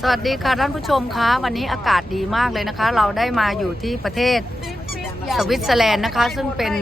สวัสดีค่ะท่านผู้ชมคะวันนี้อากาศดีมากเลยนะคะ เราได้มาอยู่ที่ประเทศสวิตเซอร์แลนด์นะคะ ซึ่งเป็น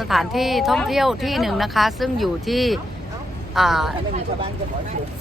สถานที่ท่องเที่ยวที่หนึ่งนะคะ ซึ่งอยู่ที่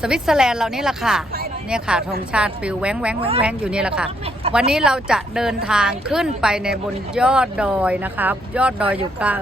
สวิตเซอร์แลนด์เรานี่แหละค่ะเนี่ยค่ะธงชาติปิวแว้งแว้งแว้งแว้งอยู่นี่แหละค่ะ วันนี้เราจะเดินทางขึ้นไปในบนยอดดอยนะครับยอดดอยอยู่กลาง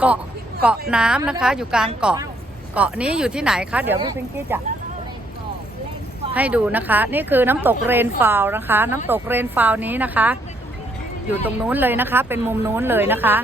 เกาะเกาะน้ำนะคะ อยู่กลางเกาะเกาะนี้อยู่ที่ไหนคะเดี๋ยวพี่พิงกี้จะ ให้ดูนะคะ นี่คือน้ำตกเรนฟาวนะคะ น้ำตกเรนฟาวนี้นะคะ อยู่ตรงนู้นเลยนะคะ เป็นมุมนู้นเลยนะคะ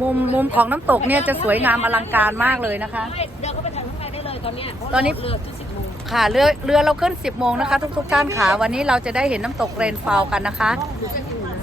มุมมุมของน้ำตกเนี่ยจะสวยงามอลังการมากเลยนะคะ เดินเข้าไปทางข้างในได้เลยตอนเนี้ยตอนนี้เรือที่สิบโมงค่ะเรือเรือเราขึ้น10โมงนะคะ ทุกๆท่านค่ะวันนี้เราจะได้เห็นน้ำตกเรนฟาวกันนะคะ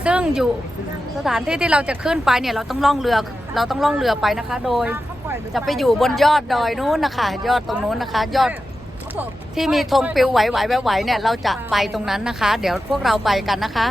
ซึ่งอยู่สถานที่ที่เราจะขึ้นไปเนี่ยเราต้องล่องเรือเราต้องล่องเรือไปนะคะ โดยจะไปอยู่บนยอดดอยนู้นนะคะ ยอดตรงนู้นนะคะ ยอด ที่มีธงปลิวไหวไหวไหวๆเนี่ย เราจะไปตรงนั้นนะคะ เดี๋ยวพวกเราไปกันนะคะ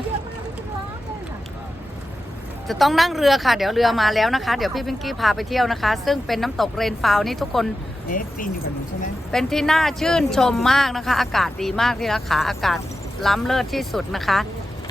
จะต้องนั่งเรือค่ะ เดี๋ยวเรือมาแล้วนะคะ เดี๋ยวพี่พิงกี้พาไปเที่ยวนะคะ ซึ่งเป็นน้ำตกเรนฟาวนี่ทุกคนเอ๊ะจีนอยู่กับหนูใช่ไหมเป็นที่น่าชื่นชมมากนะคะ อากาศดีมากที่รักขาอากาศล้ำเลิศที่สุดนะคะ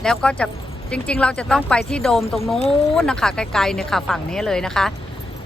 แล้วก็จะจริง ๆ เราจะต้องไปที่โดมตรงนู้นนะคะ ไกลๆเนี่ยค่ะฝั่งนี้เลยนะคะ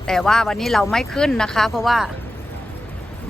แต่ว่าวันนี้เราไม่ขึ้นนะคะ เพราะว่า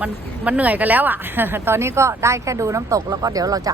มันมันเหนื่อยกันแล้วอะ่ะ ตอนนี้ก็ได้แค่ดูน้ำตกแล้วก็เดี๋ยวเราจะ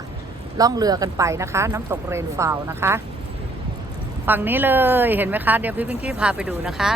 ล่องเรือกันไปนะคะ น้ำตกเรนฟาวนะคะ ฝั่งนี้เลยเห็นไหมคะ เดี๋ยวพี่พิงกี้พาไปดูนะคะ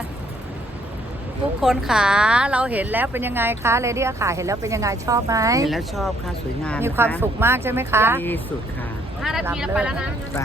ทุกคนขาเราเห็นแล้วเป็นยังไงคะเลดี้อาขาเห็นแล้วเป็นยังไงชอบไหมเห็นแล้วชอบค่ะสวยงามมีความสุขมากใช่ไหมคะที่สุดค่ะห้านาทีแล้วไปแล้วนะไป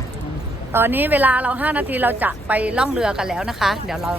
ตอนนี้เวลาเรา5นาทีเราจะไปล่องเรือกันแล้วนะคะ เดี๋ยวเรา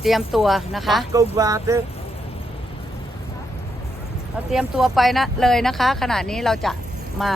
เตรียมตัวนะคะก็วา เราเตรียมตัวไปนะเลยนะคะ ขณะนี้เราจะมา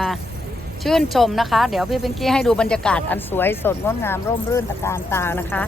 ชื่นชมนะคะ เดี๋ยวพี่เป็นกี้ให้ดูบรรยากาศอันสวยสดงดงามร่มรื่นตะการตานะคะ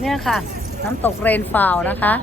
เนี่ยค่ะ น้ำตกเรนฟาวนะคะ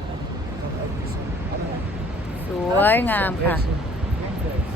สวยงามค่ะ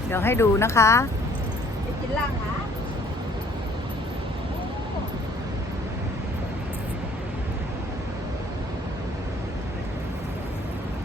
เดี๋ยวให้ดูนะคะ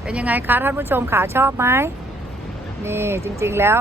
เป็นยังไงคะท่านผู้ชมขาชอบไหมนี่จริงๆแล้ว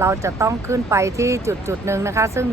เราจะต้องขึ้นไปที่จุดจุดๆหนึ่งนะคะ ซึ่ง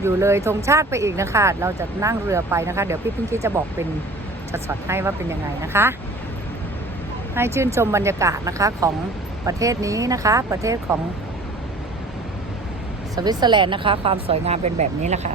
อยู่เลยธงชาติไปอีกนะคะ เราจะนั่งเรือไปนะคะ เดี๋ยวพี่พิงกี้จะบอกเป็นช็อตๆให้ว่าเป็นยังไงนะคะ ให้ชื่นชมบรรยากาศนะคะของประเทศนี้นะคะ ประเทศของสวิตเซอร์แลนด์นะคะ ความสวยงามเป็นแบบนี้แหละค่ะ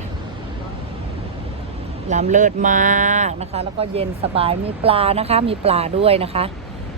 ล้ำเลิศมากนะคะ แล้วก็เย็นสบายมีปลานะคะ มีปลาด้วยนะคะ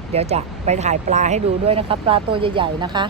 เดี๋ยวจะไปถ่ายปลาให้ดูด้วยนะคะปลาตัวใหญ่ๆนะคะ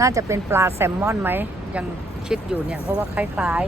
น่าจะเป็นปลาแซลมอนไหมยังคิดอยู่เนี่ยเพราะว่าคล้าย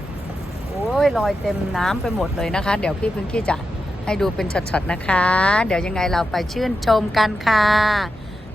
ๆโอ้ยลอยเต็มน้ำไปหมดเลยนะคะ เดี๋ยวพี่พิงกี้จะให้ดูเป็นช็อตๆนะคะ เดี๋ยวยังไงเราไปชื่นชมกันค่ะ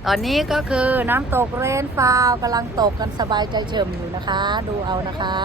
ตอนนี้ก็คือน้ำตกเรนฟาวกำลังตกกันสบายใจเฉิมอยู่นะคะ ดูเอานะคะ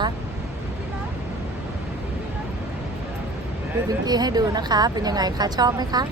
พี่พิงกี้ให้ดูนะคะ เป็นยังไงคะ ชอบไหมคะ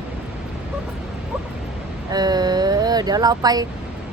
เออ เดี๋ยวเราไป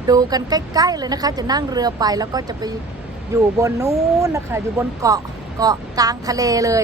ดูกันใกล้ ๆ เลยนะคะ จะนั่งเรือไปแล้วก็จะไปอยู่บนนู้นนะคะ อยู่บนเกาะเกาะกลางทะเลเลย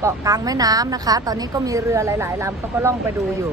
เกาะกลางแม่น้ำนะคะ ตอนนี้ก็มีเรือหลายๆลำเขาก็ล่องไปดูอยู่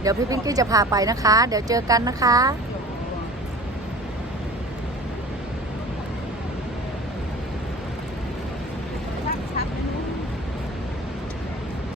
เดี๋ยวพี่พิงกี้จะพาไปนะคะ เดี๋ยวเจอกันนะคะ